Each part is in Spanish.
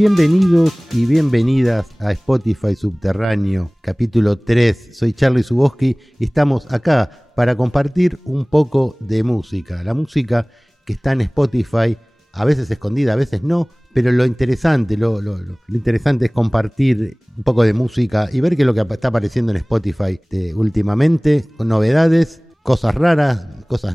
Bienvenidos y bienvenidas a Spotify Subterráneo, capítulo 3. Soy Charlie Suboski y estamos acá para compartir un poco de música. La música que está en Spotify, a veces escondida, a veces no, pero lo interesante, lo, interesante es compartir un poco de música y ver qué es lo que está apareciendo en Spotify últimamente, novedades, cosas raras, cosas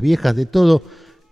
viejas, de todo.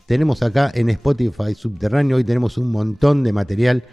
Tenemos acá en Spotify Subterráneo, hoy tenemos un montón de material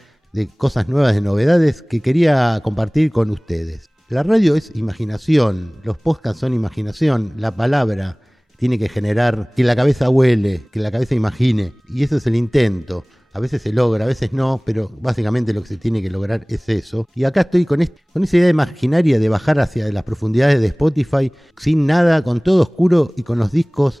de cosas nuevas, de novedades que quería compartir con ustedes. La radio es imaginación, los podcasts son imaginación, la palabra tiene que generar que la cabeza huele, que la cabeza imagine, y eso es el intento. A veces se logra, a veces no, pero básicamente lo que se tiene que lograr es eso. Y acá estoy con, esa idea imaginaria de bajar hacia las profundidades de Spotify sin nada, con todo oscuro y con los discos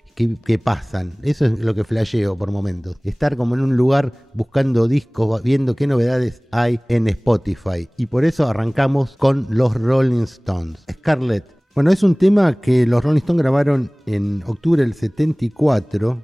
que, que pasan. Eso es lo que flasheo por momentos. Estar como en un lugar buscando discos, viendo qué novedades hay en Spotify. Y por eso arrancamos con los Rolling Stones. Scarlett. Bueno, es un tema que los Rolling Stones grabaron en octubre del 74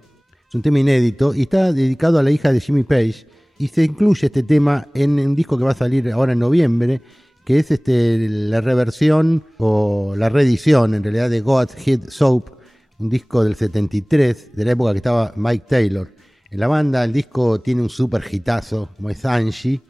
es un tema inédito y está dedicado a la hija de Jimmy Page. Y se incluye este tema en un disco que va a salir ahora en noviembre, que es este, la reversión o la reedición en realidad de God's Head Soap, un disco del 73, de la época que estaba Mike Taylor. En la banda el disco tiene un super hitazo, como es Angie.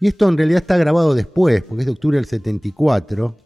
Y esto en realidad está grabado después, porque es de octubre del 74.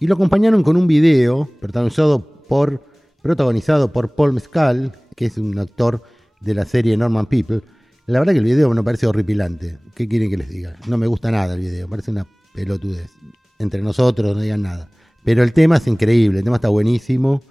Y lo acompañaron con un video protagonizado por, protagonizado por Paul Mescal, que es un actor de la serie Norman People. La verdad que el video me parece horripilante. ¿Qué quieren que les diga? No me gusta nada el video, parece una pelotudez. Entre nosotros no digan nada. Pero el tema es increíble, el tema está buenísimo.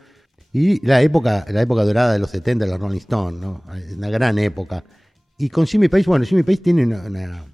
Y la época, la época dorada de los 70 de los Rolling Stones, ¿no? Una gran época. Y con Jimmy Page, bueno, Jimmy Page tiene una,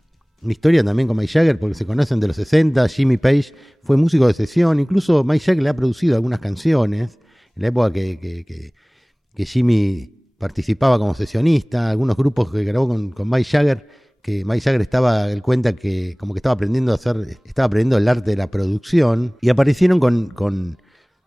historia también con Mike Jagger porque se conocen de los 60. Jimmy Page fue músico de sesión, incluso Mike Jagger le ha producido algunas canciones en la época que- que Jimmy participaba como sesionista, algunos grupos que grabó con, Mike Jagger, que Mike Jagger estaba, él cuenta que como que estaba aprendiendo a hacer, estaba aprendiendo el arte de la producción y aparecieron con,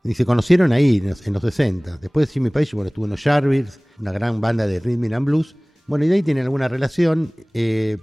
y se conocieron ahí en los, en los 60. Después Jimmy Page, bueno, estuvo en los Jarvis, una gran banda de rhythm and blues. Bueno, y de ahí tienen alguna relación. eh,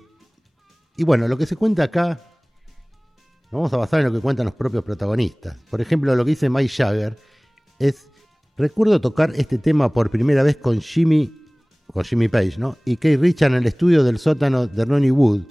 y bueno, lo que se cuenta acá, vamos a basar en lo que cuentan los propios protagonistas. Por ejemplo, lo que dice Mike Jagger es, recuerdo tocar este tema por primera vez con Jimmy, con Jimmy Page, ¿no? Y Keith Richard en el estudio del sótano de Ronnie Wood.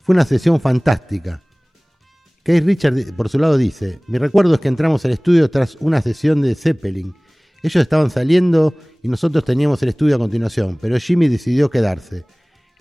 Fue una sesión fantástica. Keith Richard, por su lado, dice: Mi recuerdo es que entramos al estudio tras una sesión de Zeppelin. Ellos estaban saliendo y nosotros teníamos el estudio a continuación, pero Jimmy decidió quedarse.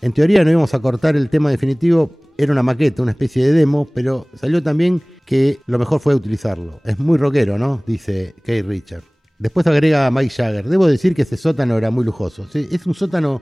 En teoría no íbamos a cortar el tema definitivo, era una maqueta, una especie de demo, pero salió también que lo mejor fue utilizarlo. Es muy rockero, ¿no? Dice Keith Richard. Después agrega Mike Jagger. Debo decir que ese sótano era muy lujoso. Es un sótano,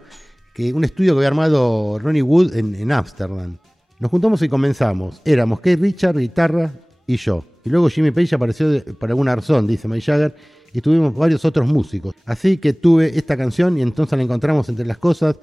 que un estudio que había armado Ronnie Wood en Ámsterdam. Nos juntamos y comenzamos. Éramos Keith Richard, guitarra y yo. Y luego Jimmy Page apareció por alguna razón, dice Mike Jagger, y tuvimos varios otros músicos. Así que tuve esta canción y entonces la encontramos entre las cosas.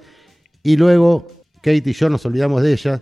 Y luego Kate y yo nos olvidamos de ella.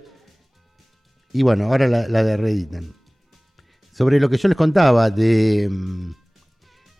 Y bueno, ahora la, la de reeditan. Sobre lo que yo les contaba de, mm,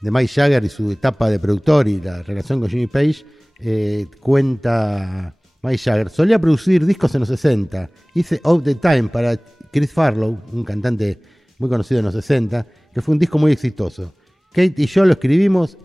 de Mike Jagger y su etapa de productor y la relación con Jimmy Page, eh, cuenta Mike Jagger. Solía producir discos en los 60. Hice Of the Time para Chris Farlow, un cantante muy conocido en los 60, que fue un disco muy exitoso. Kate y yo lo escribimos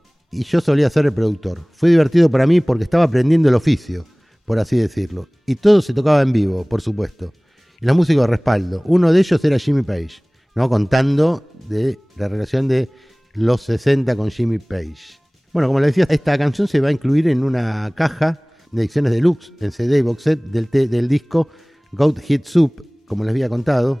y yo solía ser el productor. Fue divertido para mí porque estaba aprendiendo el oficio, por así decirlo. Y todo se tocaba en vivo, por supuesto. Y los músicos de respaldo. Uno de ellos era Jimmy Page, ¿no? Contando de la relación de los 60 con Jimmy Page. Bueno, como les decía, esta canción se va a incluir en una caja de ediciones deluxe en CD y box set del, del disco Goat Hit Soup, como les había contado.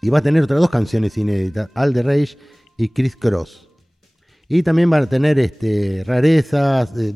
Y va a tener otras dos canciones inéditas, All y Chris Cross. Y también van a tener este, rarezas, eh,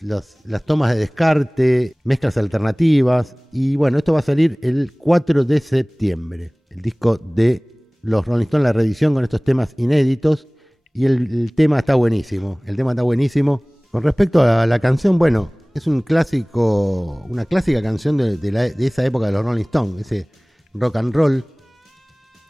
las- las tomas de descarte, mezclas alternativas. Y bueno, esto va a salir el 4 de septiembre. El disco de los Rolling Stones, la reedición con estos temas inéditos. Y el, tema está buenísimo. El tema está buenísimo. Con respecto a la canción, bueno, es un clásico, una clásica canción de, la- esa época de los Rolling Stones. Ese rock and roll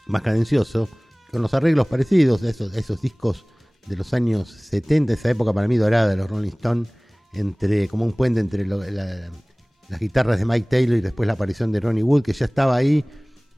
más cadencioso, con los arreglos parecidos a esos, esos discos de los años 70, esa época para mí dorada de los Rolling Stones, entre, como un puente entre las guitarras de Mike Taylor y después la aparición de Ronnie Wood, que ya estaba ahí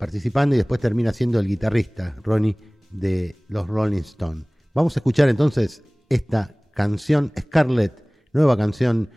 participando y después termina siendo el guitarrista, Ronnie, de los Rolling Stones. Vamos a escuchar entonces esta canción, Scarlett, nueva canción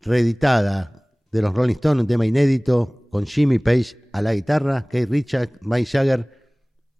reeditada de los Rolling Stones, un tema inédito con Jimmy Page a la guitarra, Kate Richards, Mike Jagger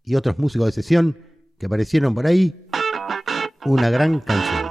y otros músicos de sesión que aparecieron por ahí. Una gran canción.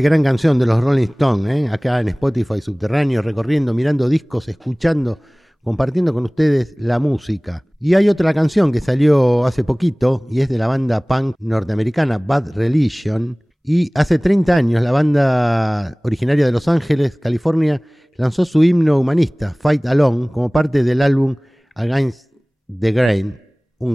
Gran canción de los Rolling Stones, ¿eh? acá en Spotify Subterráneo, recorriendo, mirando discos, escuchando, compartiendo con ustedes la música. Y hay otra canción que salió hace poquito y es de la banda punk norteamericana Bad Religion. Y hace 30 años la banda originaria de Los Ángeles, California, lanzó su himno humanista, Fight Alone, como parte del álbum Against the Grain, un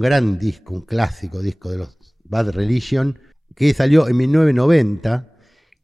gran disco, un clásico disco de los Bad Religion, que salió en 1990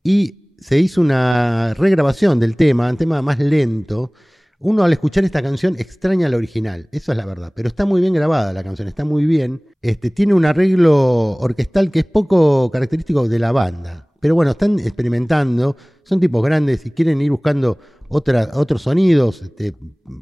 y se hizo una regrabación del tema, un tema más lento. Uno al escuchar esta canción extraña la original, eso es la verdad, pero está muy bien grabada la canción, está muy bien. Este, tiene un arreglo orquestal que es poco característico de la banda. Pero bueno, están experimentando, son tipos grandes y quieren ir buscando otros sonidos, este,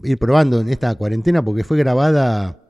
ir probando en esta cuarentena porque fue grabada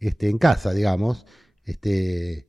este, en casa, digamos. Este,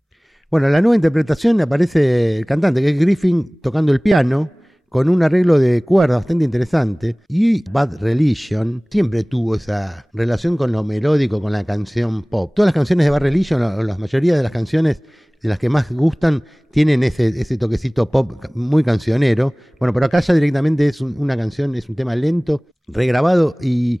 Bueno, la nueva interpretación aparece el cantante, que es Griffin, tocando el piano, con un arreglo de cuerda bastante interesante. Y Bad Religion siempre tuvo esa relación con lo melódico, con la canción pop. Todas las canciones de Bad Religion, o la mayoría de las canciones de las que más gustan, tienen ese, ese toquecito pop muy cancionero. Bueno, pero acá ya directamente es una canción, es un tema lento, regrabado y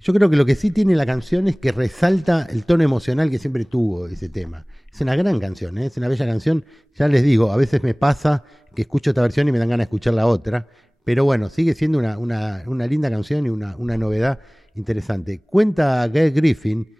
yo creo que lo que sí tiene la canción es que resalta el tono emocional que siempre tuvo ese tema. Es una gran canción, ¿eh? es una bella canción. Ya les digo, a veces me pasa que escucho esta versión y me dan ganas de escuchar la otra. Pero bueno, sigue siendo una, una, linda canción y una, una, novedad interesante. Cuenta Gail Griffin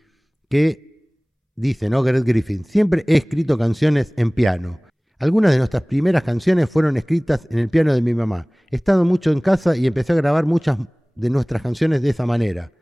que, dice, ¿no? Gareth Griffin, siempre he escrito canciones en piano. Algunas de nuestras primeras canciones fueron escritas en el piano de mi mamá. He estado mucho en casa y empecé a grabar muchas de nuestras canciones de esa manera.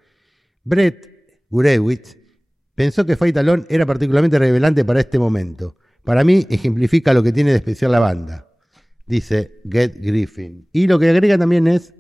Brett Gurewitz pensó que Fight Alone era particularmente revelante para este momento. Para mí ejemplifica lo que tiene de especial la banda, dice Get Griffin. Y lo que agrega también es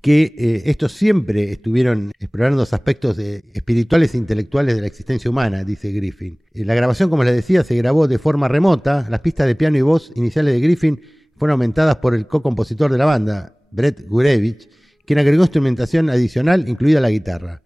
que eh, estos siempre estuvieron explorando los aspectos espirituales e intelectuales de la existencia humana, dice Griffin. Eh, la grabación, como les decía, se grabó de forma remota. Las pistas de piano y voz iniciales de Griffin fueron aumentadas por el co-compositor de la banda, Brett Gurewitz, quien agregó instrumentación adicional, incluida la guitarra.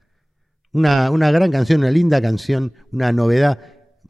Una, una gran canción, una linda canción, una novedad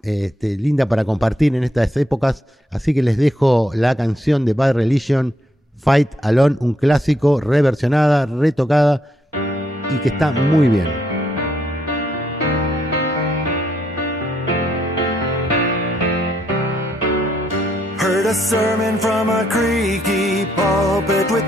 este, linda para compartir en estas épocas. Así que les dejo la canción de Bad Religion, Fight Alone, un clásico, reversionada, retocada y que está muy bien.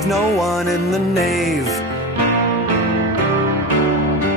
No nave.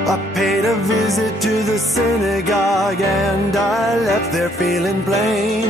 I paid a visit to the synagogue and I left there feeling plain.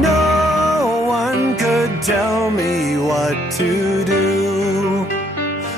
No one could tell me what to do.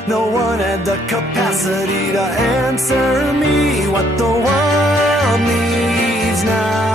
No one had the capacity to answer me what the world needs now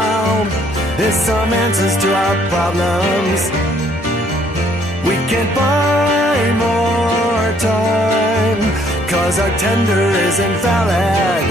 there's some answers to our problems. We can't buy more time, cause our tender isn't valid.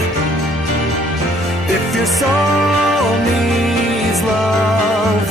If your soul needs love,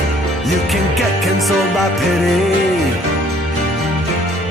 you can get consoled by pity.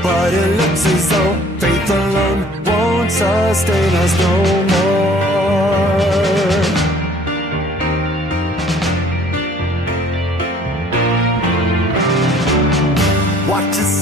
But it looks as though faith alone won't sustain us no more.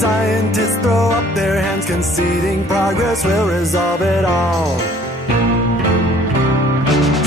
Scientists throw up their hands, conceding progress will resolve it all.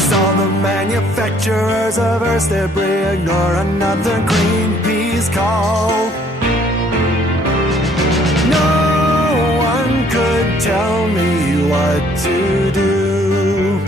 Saw the manufacturers of Earth's debris ignore another Greenpeace call. No one could tell me what to do.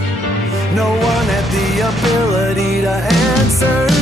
No one had the ability to answer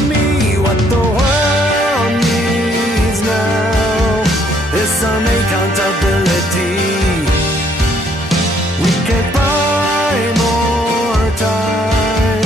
time,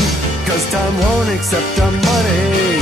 cause time won't accept our money.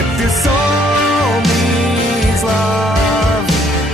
If your soul needs love,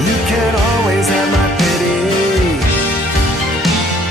you can always have my pity.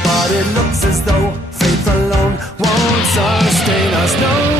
But it looks as though faith alone won't sustain us no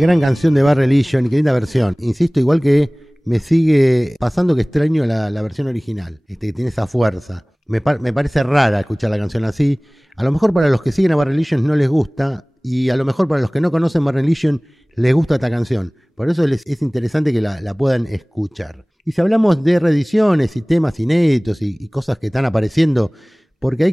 gran canción de Bar Religion qué linda versión. Insisto, igual que me sigue pasando que extraño la, versión original, este, que tiene esa fuerza. Me, parece rara escuchar la canción así. A lo mejor para los que siguen a Bar Religion no les gusta, y a lo mejor para los que no conocen Bar Religion les gusta esta canción. Por eso es interesante que la, puedan escuchar. Y si hablamos de reediciones y temas inéditos y cosas que están apareciendo porque hay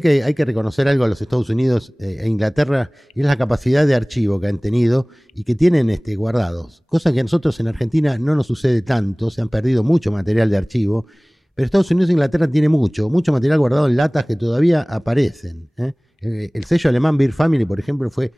que, hay que reconocer algo a los Estados Unidos eh, e Inglaterra, y es la capacidad de archivo que han tenido y que tienen este, guardados, cosa que a nosotros en Argentina no nos sucede tanto, se han perdido mucho material de archivo, pero Estados Unidos e Inglaterra tiene mucho, mucho material guardado en latas que todavía aparecen. ¿eh? Eh, el sello alemán Beer Family, por ejemplo, fue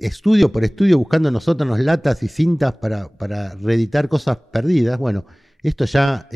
estudio por estudio buscando nosotros latas y cintas para, para reeditar cosas perdidas. Bueno, esto ya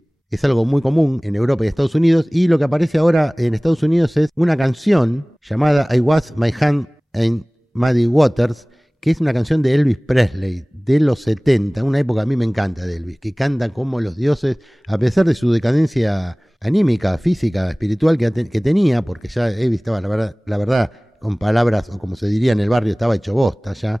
es algo muy común en Europa y Estados Unidos, y lo que aparece ahora en Estados Unidos es una canción llamada I Was My Hand in Muddy Waters, que es una canción de Elvis Presley de los 70, una época a mí me encanta de Elvis, que canta como los dioses, a pesar de su decadencia anímica, física, espiritual que, tenía, porque ya Elvis estaba, la verdad, la verdad, con palabras, o como se diría en el barrio, estaba hecho bosta ya,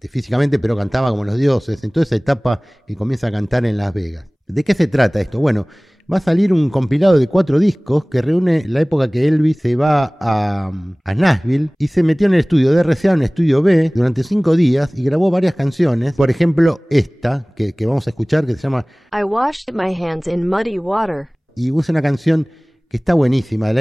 físicamente, pero cantaba como los dioses, en toda esa etapa que comienza a cantar en Las Vegas. ¿De qué se trata esto? Bueno, va a salir un compilado de cuatro discos que reúne la época que Elvis se va a, Nashville y se metió en el estudio de RCA, en el estudio B, durante cinco días y grabó varias canciones. Por ejemplo, esta que, vamos a escuchar que se llama I Washed My Hands in Muddy Water. Y usa una canción que está buenísima de la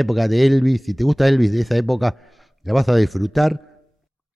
época de Elvis. Si te gusta Elvis de esa época, la vas a disfrutar.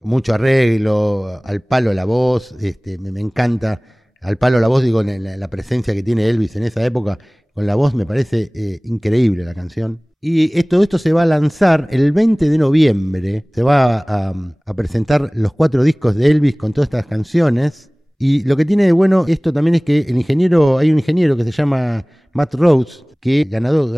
Mucho arreglo, al palo la voz, este, me, encanta al palo la voz, digo, la, la, presencia que tiene Elvis en esa época con la voz, me parece eh, increíble la canción. Y todo esto se va a lanzar el 20 de noviembre. Se va a, presentar los cuatro discos de Elvis con todas estas canciones. Y lo que tiene de bueno esto también es que el ingeniero, hay un ingeniero que se llama Matt Rhodes, que ganó,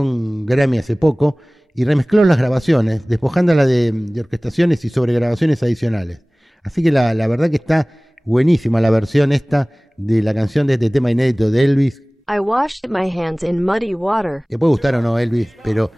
un Grammy hace poco y remezcló las grabaciones, despojándola de, orquestaciones y sobregrabaciones adicionales. Así que la verdad que está buenísima la versión esta de la canción de este tema inédito de Elvis, I washed my hands in muddy water. Te puede gustar o no, Elvis, pero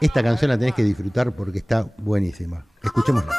esta canción la tenés que disfrutar porque está buenísima. Escuchémosla.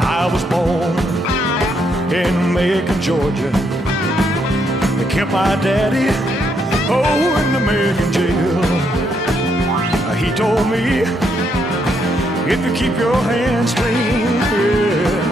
I was born in Macon, Georgia. They kept my daddy, oh, in the Macon jail. He told me, if you keep your hands clean, yeah,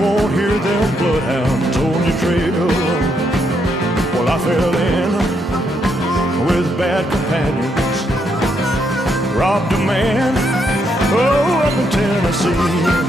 won't hear them bloodhounds on your trail. Well, I fell in with bad companions, robbed a man, oh, up in Tennessee.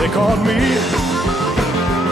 They caught me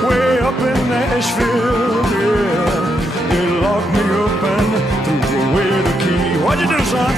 way up in Nashville, yeah. They locked me up and threw away the key. What'd you do, son?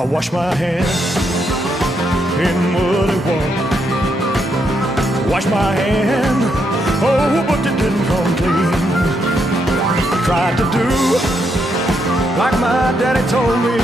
I washed my hands in muddy water wash my hand. Oh, but it didn't come clean. Tried to do like my daddy told me,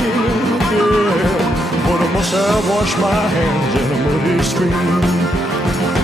yeah. But I must have washed my hands in a muddy stream.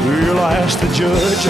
Well, I asked the judge,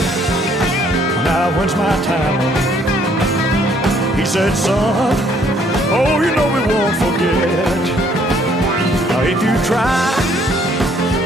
now when's my time? He said, son, oh, you know we won't forget. Now, if you try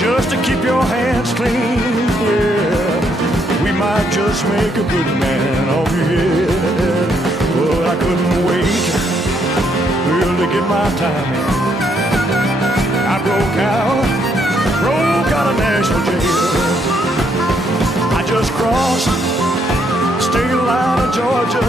just to keep your hands clean. Yeah, we might just make a good man of you. Yeah, but I couldn't wait well, to get my time in. I broke out, broke out of Nashville jail. I just crossed state line of Georgia.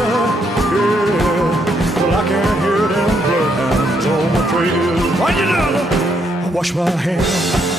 Yeah, well I can't hear them bloodhounds on my trail. What you do? I wash my hands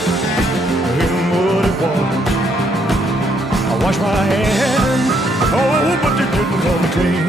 muddy water. I wash my hands, oh, but they didn't come clean.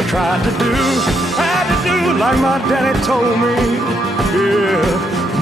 I tried to do, tried to do like my daddy told me, yeah,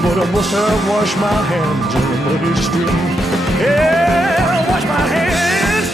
but I must have washed my hands in a muddy stream. Yeah, I wash my hands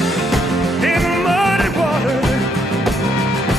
in muddy water.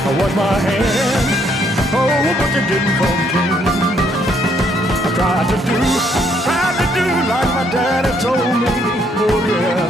I wash my hands, oh, but they didn't come clean. I tried to do, do like my daddy told me. Oh yeah,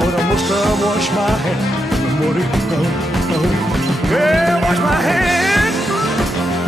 but I must have washed my hands. What it go? Yeah, wash my hands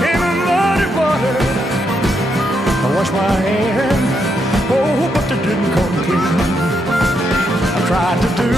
in the muddy water. I wash my hands. Oh, but they didn't come clean. I tried to do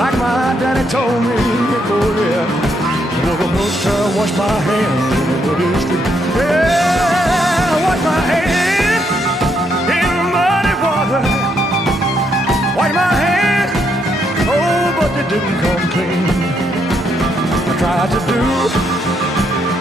like my daddy told me. Oh yeah, well, I must uh, wash my hands in the muddy street. Yeah, wash my hands Wash my hands. Oh, but they didn't come clean. I tried to do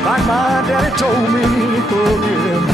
like my daddy told me. Oh yeah.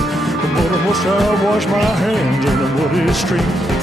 But I must have washed my hands in the muddy street.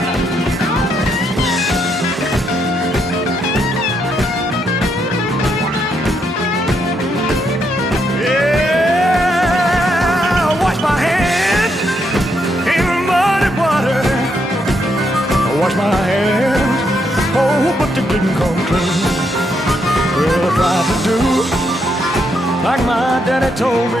Told me,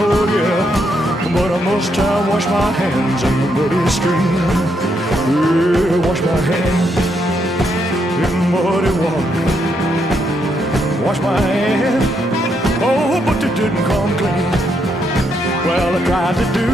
oh yeah, but I must have washed my hands in the muddy stream. Yeah, wash my hands in muddy water. Wash my hands, oh, but they didn't come clean. Well, I tried to do,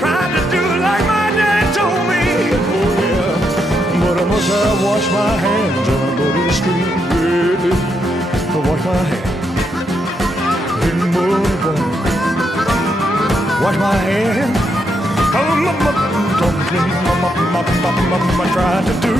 tried to do like my dad told me. Oh yeah, but I must have washed my hands on a muddy stream. Yeah, my hands in muddy water. Wash my hands. Oh, my, my, come clean. My, my, my, my, my, I tried to do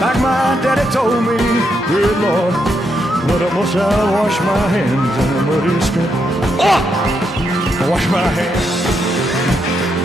like my daddy told me. Good Lord, but I must have washed my hands in a muddy street. Oh! Wash my hands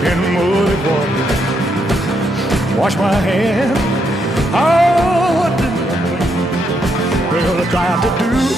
in muddy water. Wash my hands. Oh, what did I tried to do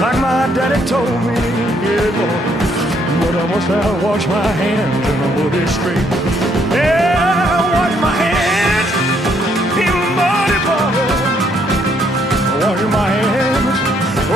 like my daddy told me, yeah, Lord. But I must have washed my hands in the muddy street. Yeah, wash my hands in muddy water. Wash my hands.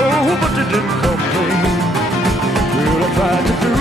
Oh, but they didn't come clean. Well, I tried to do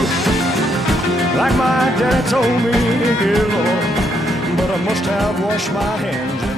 like my daddy told me, dear Lord, but I must have washed my hands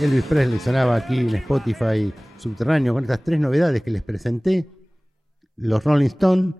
Elvis Presley sonaba aquí en Spotify subterráneo con estas tres novedades que les presenté: los Rolling Stones,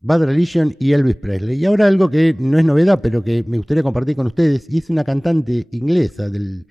Bad Religion y Elvis Presley. Y ahora algo que no es novedad, pero que me gustaría compartir con ustedes, y es una cantante inglesa del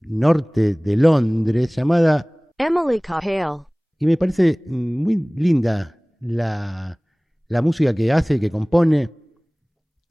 norte de Londres llamada Emily Cahill. Y me parece muy linda la, la música que hace, que compone.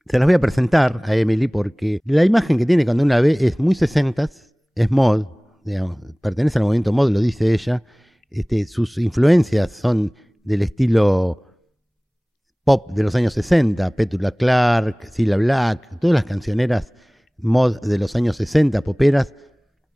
Se las voy a presentar a Emily porque la imagen que tiene cuando una ve es muy 60 es mod, digamos, pertenece al movimiento mod, lo dice ella. Este, sus influencias son del estilo pop de los años 60, Petula Clark, Cilla Black, todas las cancioneras mod de los años 60, poperas,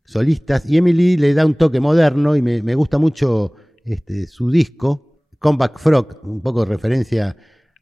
solistas. Y Emily le da un toque moderno y me, gusta mucho este, su disco, Comeback Frog, un poco de referencia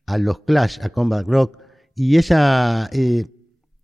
a los Clash, a Comeback Rock. Y ella eh,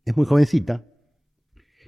es muy jovencita.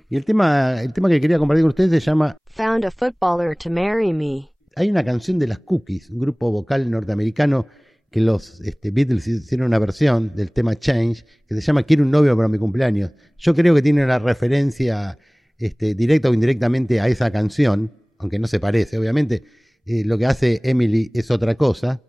Y el tema, el tema que quería compartir con ustedes se llama Found a footballer to marry me. hay una canción de las Cookies, un grupo vocal norteamericano que los este, Beatles hicieron una versión del tema Change que se llama Quiero un novio para mi cumpleaños. Yo creo que tiene una referencia este, directa o indirectamente a esa canción, aunque no se parece, obviamente. eh, lo que hace Emily es otra cosa,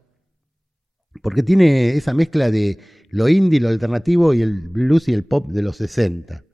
porque tiene esa mezcla de lo indie, lo alternativo y el blues y el pop de los 60.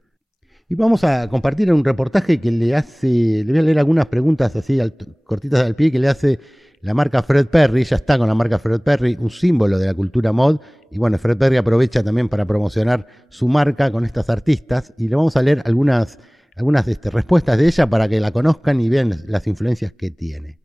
Y vamos a compartir un reportaje que le hace, le voy a leer algunas preguntas así cortitas al pie que le hace la marca Fred Perry, ya está con la marca Fred Perry, un símbolo de la cultura mod. Y bueno, Fred Perry aprovecha también para promocionar su marca con estas artistas. Y le vamos a leer algunas, algunas este, respuestas de ella para que la conozcan y vean las, influencias que tiene.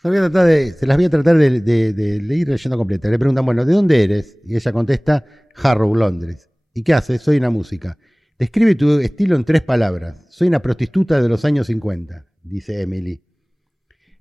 Se, tratar de- las voy a tratar de, ir leyendo completa. Le preguntan, bueno, ¿de dónde eres? Y ella contesta, Harrow, Londres. ¿Y qué haces? Soy una música. Describe tu estilo en tres palabras. Soy una prostituta de los años 50, dice Emily.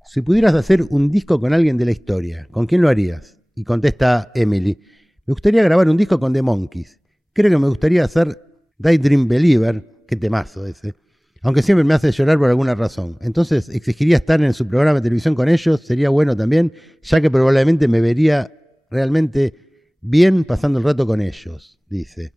Si pudieras hacer un disco con alguien de la historia, ¿con quién lo harías? Y contesta Emily. Me gustaría grabar un disco con The Monkeys. Creo que me gustaría hacer Daydream Believer, qué temazo ese. Aunque siempre me hace llorar por alguna razón. Entonces exigiría estar en su programa de televisión con ellos, sería bueno también, ya que probablemente me vería realmente bien pasando el rato con ellos, dice.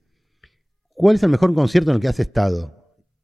¿Cuál es el mejor concierto en el que has estado?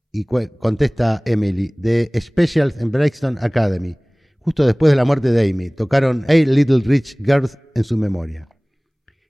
Y contesta Emily, de Specials en Brixton Academy, justo después de la muerte de Amy. Tocaron Eight Little Rich Girls en su memoria.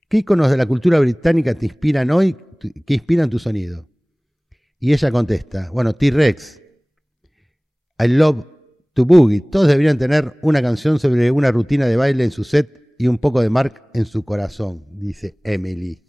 ¿Qué iconos de la cultura británica te inspiran hoy? ¿Qué inspiran tu sonido? Y ella contesta, bueno, T-Rex, I Love to Boogie. Todos deberían tener una canción sobre una rutina de baile en su set y un poco de Mark en su corazón, dice Emily.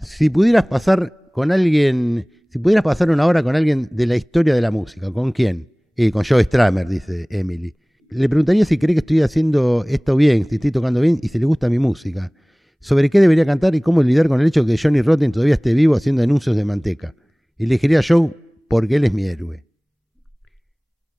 Si pudieras pasar con alguien, si pudieras pasar una hora con alguien de la historia de la música, ¿con quién? Y con Joe Stramer, dice Emily. Le preguntaría si cree que estoy haciendo esto bien, si estoy tocando bien y si le gusta mi música. Sobre qué debería cantar y cómo lidiar con el hecho de que Johnny Rotten todavía esté vivo haciendo anuncios de manteca. Elegiría a Joe porque él es mi héroe.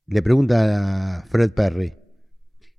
Le pregunta a Fred Perry.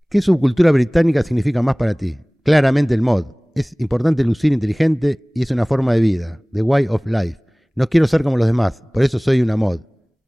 ¿Qué subcultura británica significa más para ti? Claramente el mod. Es importante lucir inteligente y es una forma de vida, the way of life. No quiero ser como los demás, por eso soy una mod.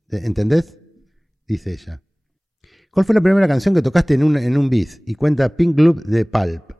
¿Entendés? Dice ella. ¿Cuál fue la primera canción que tocaste en un, en? Y cuenta Pink Club de Pulp.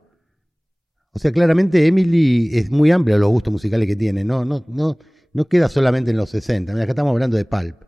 O sea, claramente Emily es muy amplia los gustos musicales que tiene, no, no, no, no queda solamente en los 60. Mira, acá estamos hablando de Pulp.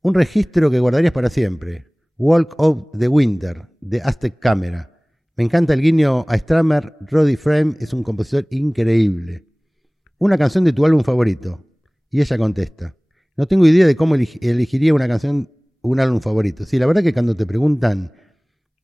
Un registro que guardarías para siempre. Walk of the Winter, de Aztec Camera. Me encanta el guiño a Stramer. Roddy Frame es un compositor increíble. Una canción de tu álbum favorito. Y ella contesta. No tengo idea de cómo elegiría una canción, un álbum favorito. Sí, la verdad que cuando te preguntan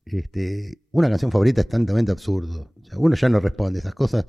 este, una canción favorita es tantamente absurdo. uno ya no responde esas cosas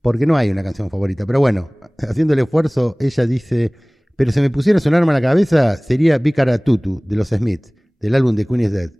porque no hay una canción favorita. Pero bueno, haciendo el esfuerzo, ella dice, pero si me pusiera un arma en la cabeza, sería Bicara Tutu de los Smiths, del álbum de Queen is Dead.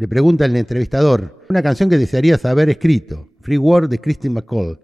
Le pregunta el entrevistador, una canción que desearías haber escrito, Free World de Christine McCall.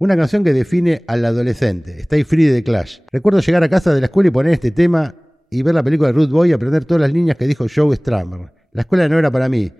Una canción que define al adolescente, Stay Free de Clash. Recuerdo llegar a casa de la escuela y poner este tema y ver la película de Ruth Boy y aprender todas las líneas que dijo Joe Stramer. La escuela no era para mí.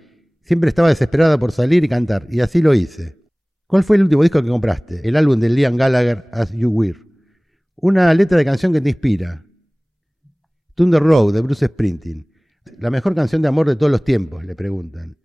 Siempre estaba desesperada por salir y cantar, y así lo hice. ¿Cuál fue el último disco que compraste? El álbum de Liam Gallagher, As You Were. Una letra de canción que te inspira. Thunder Road, de Bruce Springsteen. La mejor canción de amor de todos los tiempos, le preguntan.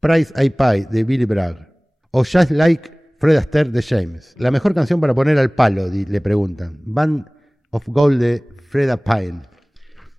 Price I Pie de Billy Bragg. O Just Like Fred Astaire de James. La mejor canción para poner al palo, le preguntan. Band of Gold de Freda Pine.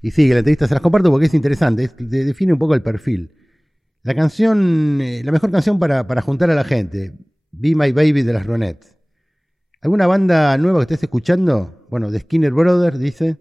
Y sigue, la entrevista se las comparto porque es interesante, define un poco el perfil. La canción, eh, la mejor canción para, para, juntar a la gente, Be My Baby de las Ronettes. ¿Alguna banda nueva que estés escuchando? Bueno, The Skinner Brothers, dice,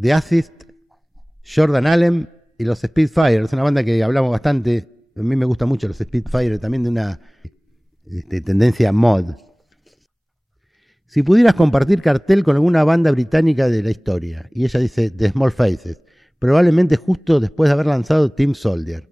The Assist, Jordan Allen y los Spitfire. Es una banda que hablamos bastante. A mí me gusta mucho los Spitfire, también de una este, tendencia mod. Si pudieras compartir cartel con alguna banda británica de la historia, y ella dice The Small Faces, probablemente justo después de haber lanzado Team Soldier.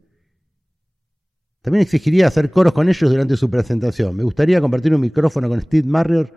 También exigiría hacer coros con ellos durante su presentación. Me gustaría compartir un micrófono con Steve Marriott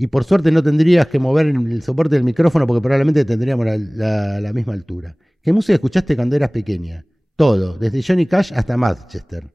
y por suerte no tendrías que mover el soporte del micrófono porque probablemente tendríamos la, misma altura. ¿Qué música escuchaste cuando eras pequeña? Todo, desde Johnny Cash hasta Manchester.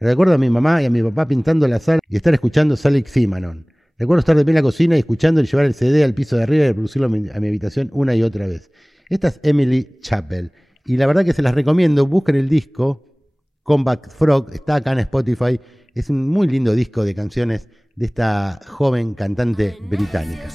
Recuerdo a mi mamá y a mi papá pintando la sala y estar escuchando Sally Simanon. Recuerdo estar de pie en la cocina y escuchando y llevar el CD al piso de arriba y reproducirlo a mi, a mi habitación una y otra vez. Esta es Emily Chappell. Y la verdad que se las recomiendo. Busquen el disco Combat Frog. Está acá en Spotify. Es un muy lindo disco de canciones de esta joven cantante británica.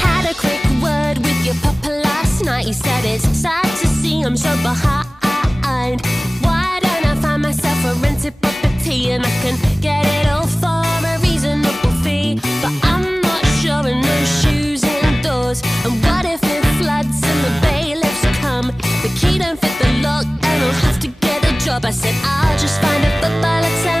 Said it's sad to see I'm so behind. Why don't I find myself a rented property and I can get it all for a reasonable fee? But I'm not sure in no shoes indoors. And what if it floods and the bailiffs come? The key don't fit the lock and I'll have to get a job. I said I'll just find a footballer to marry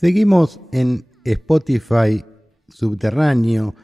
Seguimos en Spotify subterráneo,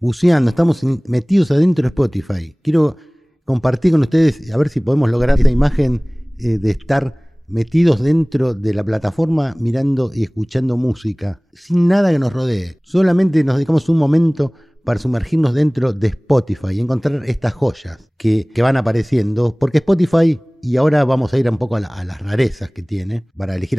buceando, estamos metidos adentro de Spotify. Quiero compartir con ustedes, a ver si podemos lograr esta imagen eh, de estar metidos dentro de la plataforma mirando y escuchando música, sin nada que nos rodee. Solamente nos dedicamos un momento para sumergirnos dentro de Spotify y encontrar estas joyas que, que van apareciendo, porque Spotify, y ahora vamos a ir un poco a, la- las rarezas que tiene, para elegir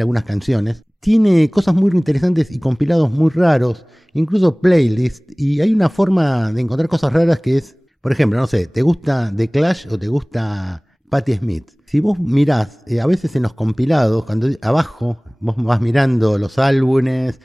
algunas canciones, tiene cosas muy interesantes y compilados muy raros, incluso playlists, y hay una forma de encontrar cosas raras que es, por ejemplo, no sé, ¿te gusta The Clash o te gusta Patti Smith? Si vos mirás, eh, a veces en los compilados, cuando abajo vos vas mirando los álbumes,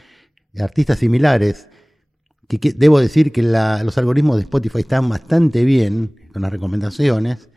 artistas similares, que, debo decir que los algoritmos de Spotify están bastante bien con las recomendaciones,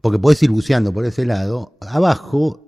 porque podés ir buceando por ese lado. Abajo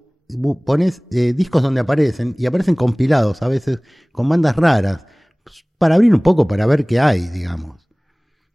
pones eh, discos donde aparecen y aparecen compilados a veces con bandas raras, pues, para abrir un poco, para ver qué hay, digamos.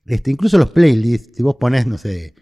Este, incluso los playlists, si vos pones, no sé,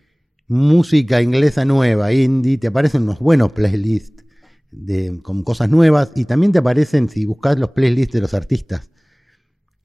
música inglesa nueva, indie, te aparecen unos buenos playlists de, con cosas nuevas y también te aparecen, si buscas los playlists de los artistas,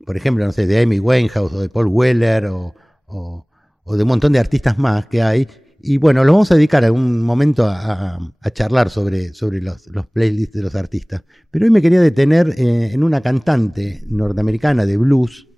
por ejemplo, no sé, de Amy Winehouse o de Paul Weller o, o- o de un montón de artistas más que hay. Y bueno, lo vamos a dedicar algún momento a, charlar sobre, sobre los, los playlists de los artistas. Pero hoy me quería detener eh, en una cantante norteamericana de blues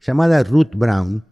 llamada Ruth Brown,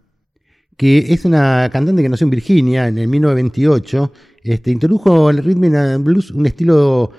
que es una cantante que nació en Virginia en el 1928. Este, introdujo al rhythm and blues un estilo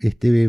este,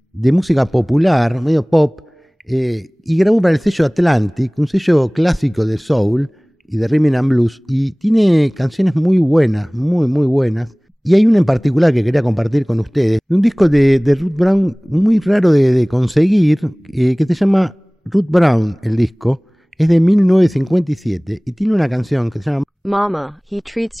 de música popular, medio pop, eh, y grabó para el sello Atlantic, un sello clásico de soul y de rhythm and blues, y tiene canciones muy buenas, muy, muy buenas. Y hay una en particular que quería compartir con ustedes, un disco de, de Ruth Brown muy raro de, de conseguir, eh, que se llama Ruth Brown, el disco, es de 1957 y tiene una canción que se llama Mama, he treats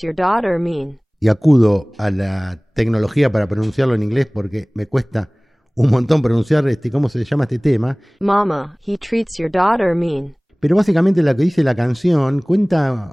your daughter mean. y acudo a la tecnología para pronunciarlo en inglés porque me cuesta un montón pronunciar este, cómo se llama este tema. Mama, he treats your daughter mean. Pero básicamente lo que dice la canción cuenta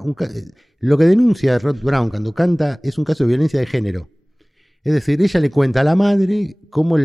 lo que denuncia Rod Brown cuando canta es un caso de violencia de género. Es decir, ella le cuenta a la madre cómo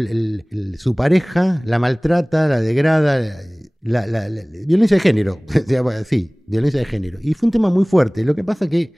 su pareja la maltrata, la degrada, la, violencia de género. Sí, violencia de género. Y fue un tema muy fuerte. Lo que pasa que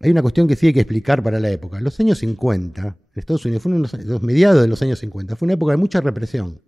hay una cuestión que sí hay que explicar para la época. Los años 50, en Estados Unidos, fueron los, los mediados de los años 50, fue una época de mucha represión.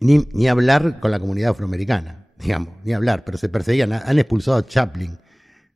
Ni, ni hablar con la comunidad afroamericana, digamos, ni hablar, pero se perseguían. Han expulsado a Chaplin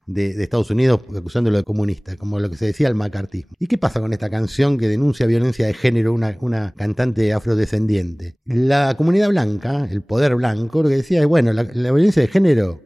de, Estados Unidos acusándolo de comunista, como lo que se decía el macartismo. ¿Y qué pasa con esta canción que denuncia violencia de género, una, cantante afrodescendiente? La comunidad blanca, el poder blanco, lo que decía es, bueno, la, violencia de género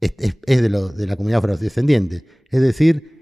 es de, lo- de la comunidad afrodescendiente. Es decir,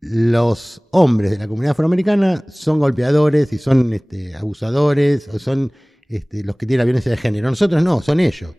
los hombres de la comunidad afroamericana son golpeadores y son este, abusadores o son este, los que tienen la violencia de género. Nosotros no, son ellos.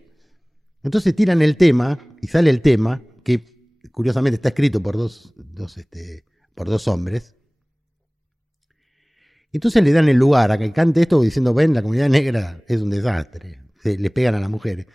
Entonces tiran el tema y sale el tema que curiosamente está escrito por dos, dos, este, por dos hombres. Entonces le dan el lugar a que cante esto diciendo, ven, la comunidad negra es un desastre, se, le pegan a las mujeres.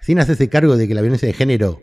Sin hacerse cargo de que la violencia de género,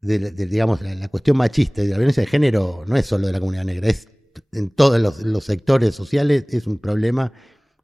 digamos, la, la cuestión machista y de la violencia de género no es solo de la comunidad negra, es en todos los, los sectores sociales, es un problema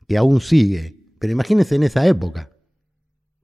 que aún sigue. Pero imagínense en esa época,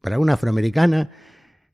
para una afroamericana,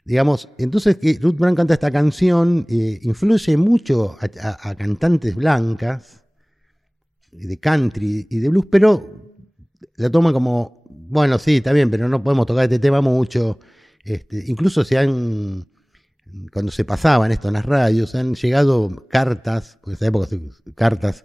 digamos, entonces que Ruth Brown canta esta canción, eh, influye mucho a, cantantes blancas, de country y de blues, pero la toman como, bueno, sí, está bien, pero no podemos tocar este tema mucho. Este, incluso se han, cuando se pasaban esto en las radios, han llegado cartas, porque en esa época cartas,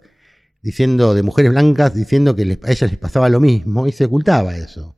diciendo de mujeres blancas, diciendo que a ellas les pasaba lo mismo, y se ocultaba eso.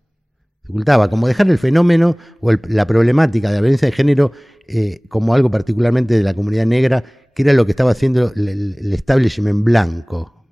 Se ocultaba, como dejar el fenómeno o la problemática de la violencia de género eh, como algo particularmente de la comunidad negra, que era lo que estaba haciendo el, establishment blanco.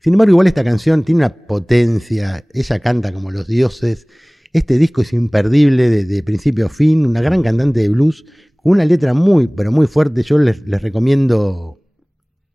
Sin embargo, igual esta canción tiene una potencia, ella canta como los dioses, este disco es imperdible de, principio a fin, una gran cantante de blues, con una letra muy, pero muy fuerte, yo les recomiendo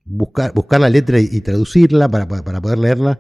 buscar, buscar la letra y, traducirla para, para- poder leerla,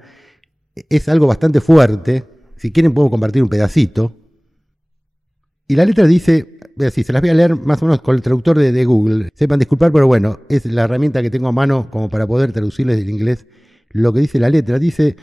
es algo bastante fuerte, si quieren puedo compartir un pedacito, y la letra dice, voy a decir, se las voy a leer más o menos con el traductor de, de Google. Sepan disculpar, pero bueno, es la herramienta que tengo a mano como para poder traducirles del inglés lo que dice la letra. Dice,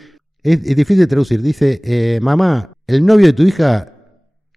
es, es difícil de traducir, dice, eh, mamá, el novio de tu hija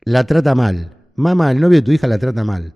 la trata mal. Mamá, el novio de tu hija la trata mal.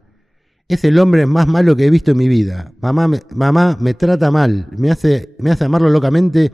Es el hombre más malo que he visto en mi vida. Mamá me, mamá me trata mal, me hace, me hace amarlo locamente,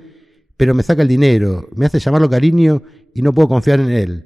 pero me saca el dinero, me hace llamarlo cariño y no puedo confiar en él.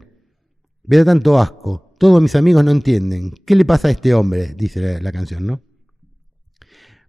Me da tanto asco. Todos mis amigos no entienden. ¿Qué le pasa a este hombre? Dice la, la canción, ¿no?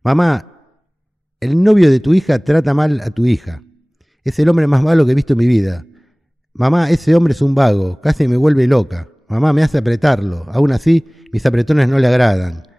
Mamá, el novio de tu hija trata mal a tu hija. Es el hombre más malo que he visto en mi vida. Mamá, ese hombre es un vago, casi me vuelve loca. Mamá, me hace apretarlo. Aún así, mis apretones no le agradan.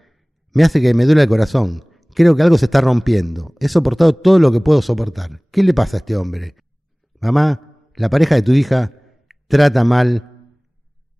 Me hace que me duele el corazón. Creo que algo se está rompiendo. He soportado todo lo que puedo soportar. ¿Qué le pasa a este hombre? Mamá, la pareja de tu hija trata mal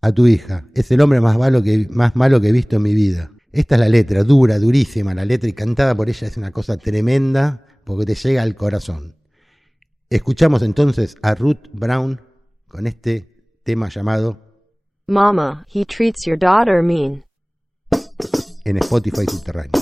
a tu hija. Es el hombre más malo que, más malo que he visto en mi vida. Esta es la letra, dura, durísima. La letra y cantada por ella es una cosa tremenda porque te llega al corazón. Escuchamos entonces a Ruth Brown con este tema llamado Mama, he treats your daughter mean. En Spotify Subterráneo.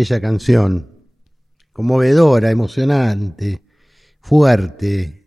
Bella canción. conmovedora, emocionante, fuerte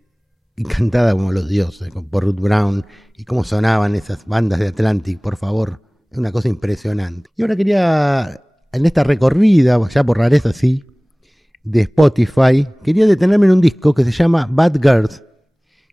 y cantada como los dioses, por Ruth Brown y cómo sonaban esas bandas de Atlantic, por favor, es una cosa impresionante. Y ahora quería, en esta recorrida, ya por rareza sí, de Spotify, quería detenerme en un disco que se llama Bad Girls.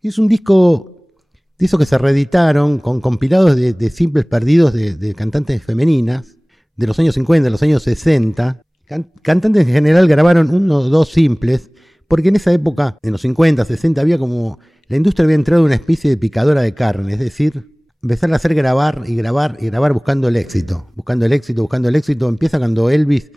Y es un disco de esos que se reeditaron con compilados de, de simples perdidos de, de cantantes femeninas de los años 50, de los años 60. Can- cantantes en general grabaron uno o dos simples, porque en esa época, en los 50, 60, había como. La industria había entrado en una especie de picadora de carne, es decir, empezar a hacer grabar y grabar y grabar buscando el éxito, buscando el éxito, buscando el éxito. Empieza cuando Elvis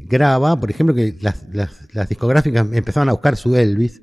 graba, por ejemplo, que las discográficas empezaban a buscar su Elvis.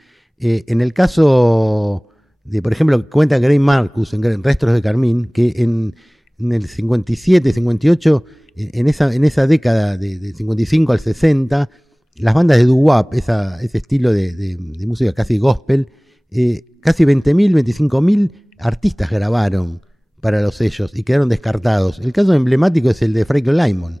Eh, en el caso de, por ejemplo, cuenta Gray Marcus en Restos de Carmín, que en, en el 57, 58, en esa, en esa década de, de 55 al 60, las bandas de doo-wop, ese estilo de música casi gospel, eh, casi 20.000, 25.000 artistas grabaron para los sellos y quedaron descartados. El caso emblemático es el de Frank Lymon,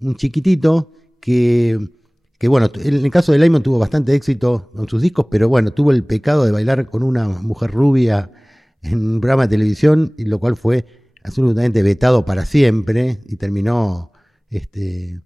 un chiquitito que, que bueno, en el caso de Lymon tuvo bastante éxito con sus discos, pero bueno, tuvo el pecado de bailar con una mujer rubia en un programa de televisión, y lo cual fue absolutamente vetado para siempre y terminó este,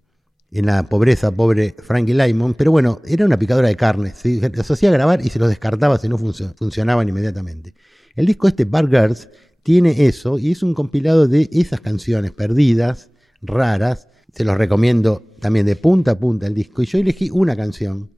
en la pobreza, pobre Frankie Lymon. Pero bueno, era una picadora de carne. ¿sí? Los hacía grabar y se los descartaba si no funcio- funcionaban inmediatamente. El disco este, Bar Girls, tiene eso y es un compilado de esas canciones perdidas, raras. Se los recomiendo también de punta a punta el disco. Y yo elegí una canción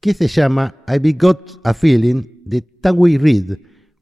que se llama I Got a Feeling de Tawi Reid,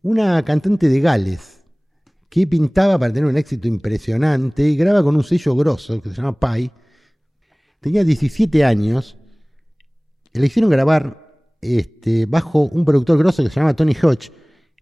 una cantante de Gales que pintaba para tener un éxito impresionante y graba con un sello grosso que se llama Pi. Tenía 17 años, le hicieron grabar este, bajo un productor grosso que se llama Tony Hodge,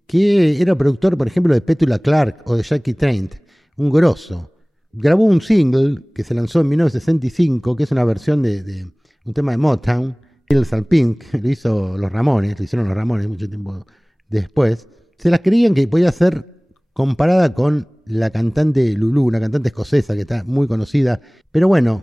que era productor, por ejemplo, de Petula Clark o de Jackie Trent, un grosso. Grabó un single que se lanzó en 1965, que es una versión de, un tema de Motown, Hills and Pink, lo hizo los Ramones, lo hicieron los Ramones mucho tiempo después. Se las creían que podía ser comparada con la cantante Lulu, una cantante escocesa que está muy conocida, pero bueno,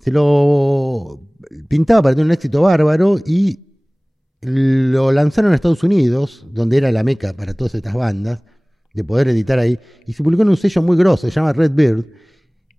se lo pintaba para tener un éxito bárbaro y lo lanzaron a Estados Unidos, donde era la meca para todas estas bandas, de poder editar ahí, y se publicó en un sello muy grosso, se llama Red Bird,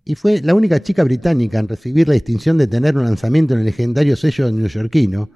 y fue la única chica británica en recibir la distinción de tener un lanzamiento en el legendario sello neoyorquino.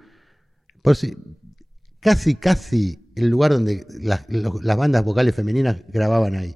Por si, casi, casi el lugar donde las, bandas vocales femeninas grababan ahí.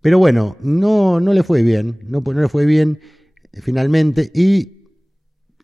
Pero bueno, no, no le fue bien, no, no le fue bien eh, finalmente y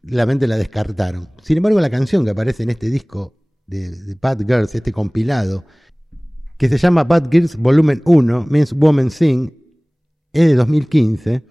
la mente la descartaron. Sin embargo, la canción que aparece en este disco de, de Bad Girls, este compilado, que se llama Bad Girls Volumen 1, Men's Woman Sing, es de 2015,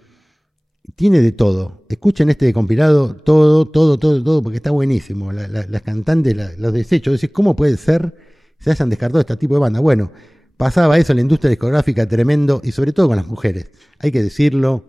tiene de todo. Escuchen este compilado, todo, todo, todo, todo, porque está buenísimo. La- la- las cantantes, la- los desechos, decís, ¿cómo puede ser se hayan descartado este tipo de banda? Bueno, pasaba eso en la industria discográfica tremendo y sobre todo con las mujeres. Hay que decirlo,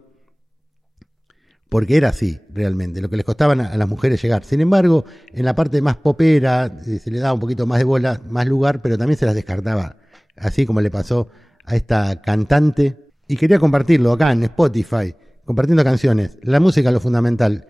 porque era así realmente, lo que les costaban a, a las mujeres llegar. Sin embargo, en la parte más popera eh, se le daba un poquito más de bola, más lugar, pero también se las descartaba, así como le pasó a esta cantante. Y quería compartirlo acá en Spotify, compartiendo canciones. La música es lo fundamental.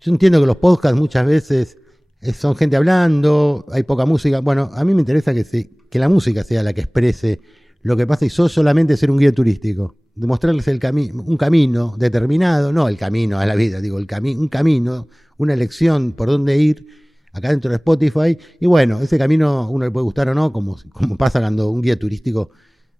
Yo entiendo que los podcasts muchas veces eh, son gente hablando, hay poca música. Bueno, a mí me interesa que, se- que la música sea la que exprese lo que pasa y yo solamente ser un guía turístico, demostrarles el un camino determinado, no el camino a la vida, digo, el un camino, una elección por dónde ir acá dentro de Spotify. Y bueno, ese camino uno le puede gustar o no, como, como pasa cuando un guía turístico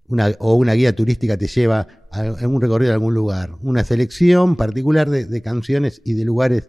una, o una guía turística te lleva a, un recorrido a algún lugar. Una selección particular de, de canciones y de lugares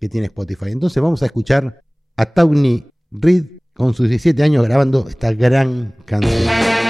que tiene Spotify. Entonces vamos a escuchar a Tawny Reed con sus 17 años grabando esta gran canción.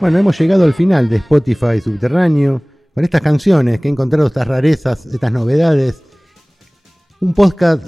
Bueno, hemos llegado al final de Spotify Subterráneo con estas canciones que he encontrado, estas rarezas, estas novedades. Un podcast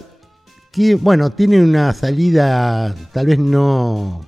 que, bueno, tiene una salida tal vez no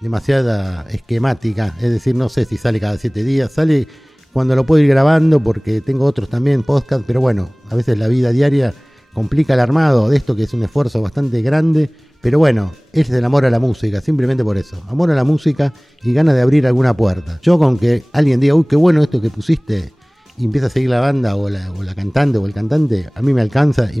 demasiada esquemática, es decir, no sé si sale cada siete días, sale cuando lo puedo ir grabando porque tengo otros también podcast, pero bueno, a veces la vida diaria complica el armado de esto que es un esfuerzo bastante grande, pero bueno, es el amor a la música, simplemente por eso, amor a la música y ganas de abrir alguna puerta. Yo con que alguien diga, uy, qué bueno esto que pusiste y empieza a seguir la banda o la, cantante o el cantante, a mí me alcanza y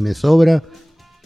me sobra.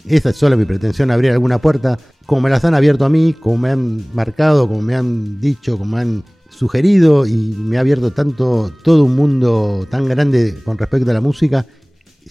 Esa es solo mi pretensión, abrir alguna puerta, como me las han abierto a mí, como me han marcado, como me han dicho, como me han sugerido y me ha abierto tanto todo un mundo tan grande con respecto a la música,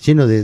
lleno de-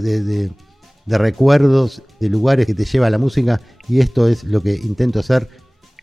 de recuerdos, de lugares que te lleva a la música y esto es lo que intento hacer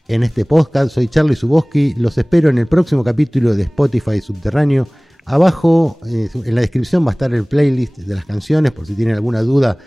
en este podcast. Soy Charlie Suboski, los espero en el próximo capítulo de Spotify Subterráneo. Abajo eh, en la descripción va a estar el playlist de las canciones por si tienen alguna duda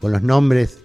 con los nombres.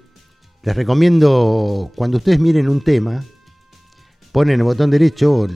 Les recomiendo cuando ustedes miren un tema, ponen el botón derecho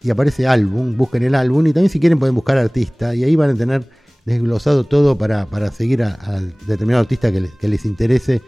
y aparece álbum, busquen el álbum y también si quieren pueden buscar artista y ahí van a tener desglosado todo para, para seguir a- al determinado artista que les, interese.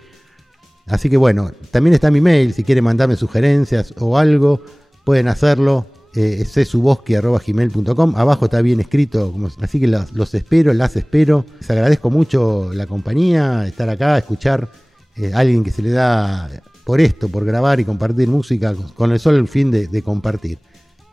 Así que bueno, también está mi mail, si quieren mandarme sugerencias o algo, pueden hacerlo. Eh, csuboski.gmail.com Abajo está bien escrito, así que los, espero, las espero. Les agradezco mucho la compañía, estar acá, escuchar eh, a alguien que se le da por esto, por grabar y compartir música, con- el solo fin de, compartir.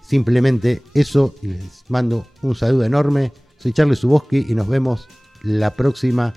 Simplemente eso, les mando un saludo enorme. Soy Charlie Suboski y nos vemos la próxima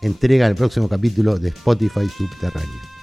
entrega, el próximo capítulo de Spotify Subterráneo.